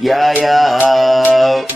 Yeah, yeah.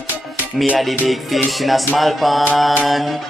Me a the big fish in a small pond.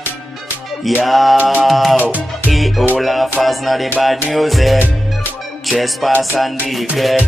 Yo, eat all us, not the bad music. Eh? Trespass and regret.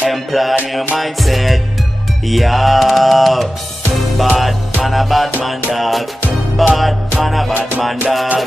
Employ your mindset. Yo, bad man a bad man dog. Bad man a bad man dog.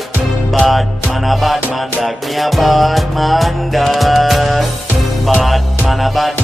Bad man a bad man dog. Me a bad man dog. Bad man a bad.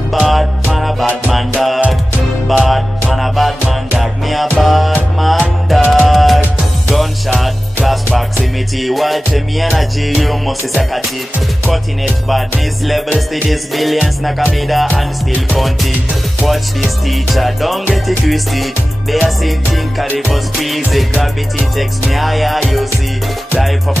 Bad man a bad man dog. Bad man a bad man dog. Me a bad man dog. Gunshot, class proximity. Watch me energy, you must second it. Cutting edge badness, level studies, billions, nakamida and still counting. Watch this teacher, don't get it twisted. They are saying thing carry for squeeze. Gravity takes me higher, you see. Life of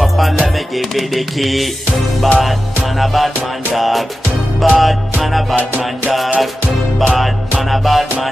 a let me give it the key. Bad man a bad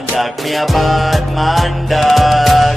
dog. Me a bad man dog.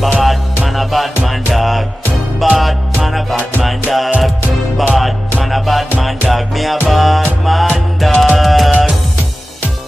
Bad man a bad man dog. Bad man a bad man dog. Bad man a bad man dog. Me a bad man dog.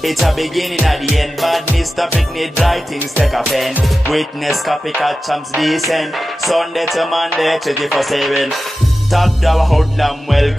It's a beginning at the end. Badness topic need writings, take a pen. Witness copycat champs decent. Sunday to Monday, 24 7. Top down hoodlum well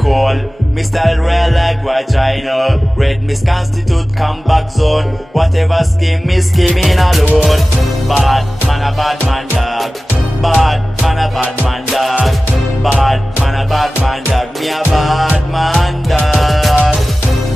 call. Mr. Real like vagina. Red misconstitute comeback zone. Whatever scheme, me scheming alone. Bad man a bad man dog. Bad man a bad man dog. Bad man a bad man dog. Me a bad man dog.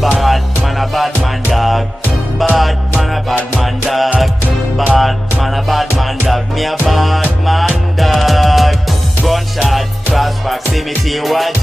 Bad man a bad man dog. Bad man a bad man dog. Bad man a bad man dog. Me a bad man dog. Gunshot, cross proximity. Watch me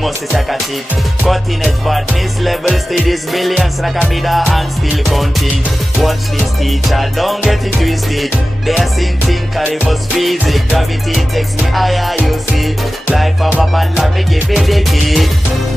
must take a tip. Cutting edge badness level studies billions nakamida and still counting. Watch this teacher, don't get it twisted. They are sinting caribous physics. Gravity takes me higher, you see. Life of a bad let me give it the key.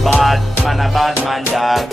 Bad man a bad man dog.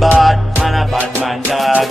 Bad man a bad man dog.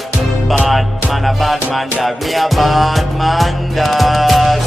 Bad man a bad man dog. Me a bad man dog.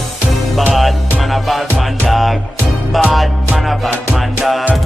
Bad man a bad man dog. Bad man a bad man dog.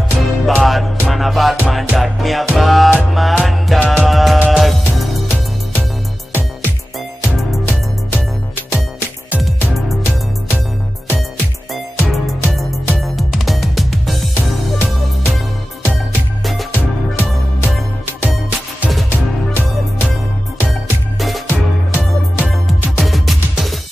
Bad man a bad man dog. Me a bad man dog.